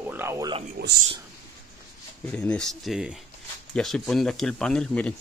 Hola, hola amigos. Miren, este, ya estoy poniendo aquí el panel. Miren,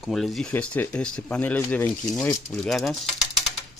como les dije, este, este panel es de 29 pulgadas.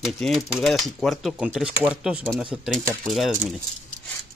29 pulgadas y cuarto, con 3 cuartos van a ser 30 pulgadas, miren.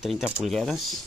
30 pulgadas.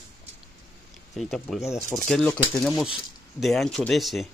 30 pulgadas, porque es lo que tenemos de ancho de ese.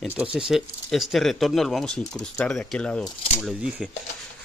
Entonces e, este retorno lo vamos a incrustar de aquel lado, como les dije.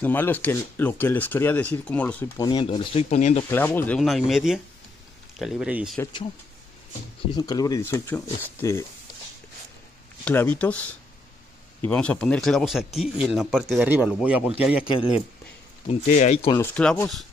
Nomás lo que, lo que les quería decir, cómo lo estoy poniendo. Le estoy poniendo clavos de una y media calibre 18 si es un calibre 18 este clavitos. Y vamos a poner clavos aquí y en la parte de arriba. Lo voy a voltear ya que le punté ahí con los clavos.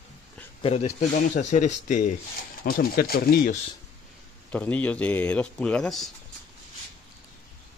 Pero después vamos a hacer este vamos a meter tornillos. Tornillos de 2 pulgadas.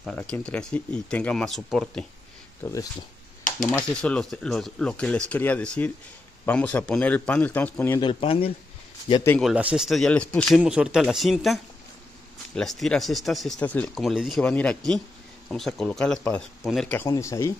Para que entre así y tenga más soporte todo esto. Nomás eso lo, lo que les quería decir. Vamos a poner el panel. Estamos poniendo el panel ya tengo las estas, ya les pusimos ahorita la cinta. Las tiras estas, estas como les dije van a ir aquí. Vamos a colocarlas para poner cajones ahí.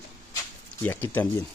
Y aquí también.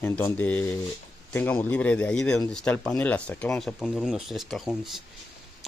En donde tengamos libre de ahí, de donde está el panel, hasta acá vamos a poner unos tres cajones.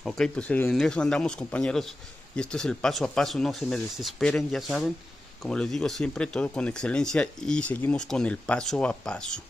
Ok, pues en eso andamos compañeros. Y esto es el paso a paso, no se me desesperen, ya saben. Como les digo siempre, todo con excelencia y seguimos con el paso a paso.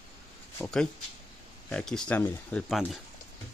Ok, aquí está, mire, el panel.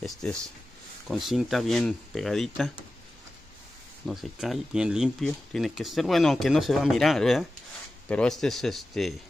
Este es con cinta bien pegadita. No se cae, bien limpio. Tiene que ser, bueno, aunque no se va a mirar, ¿verdad? Pero este es este,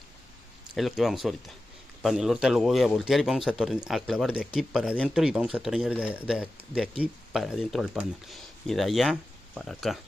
es lo que vamos ahorita. El panel ahorita lo voy a voltear y vamos a, clavar de aquí para adentro y vamos a tornear de, de, aquí para adentro al panel. Y de allá para acá.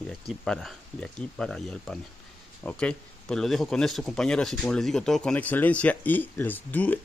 Y de aquí para, de aquí para allá el panel. Ok, pues lo dejo con esto compañeros y como les digo todo con excelencia y les do it.